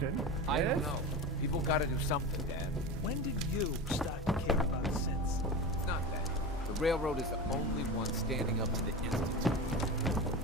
Captain. I yes? don't know. People gotta do something, Dad. When did you start to care about sense? Not that. The railroad is the only one standing up to the Institute.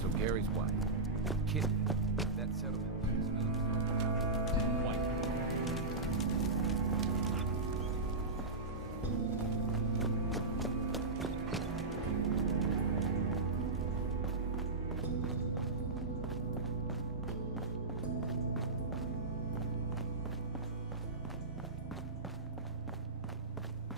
So Gary's wife, Kitty,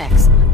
Excellent.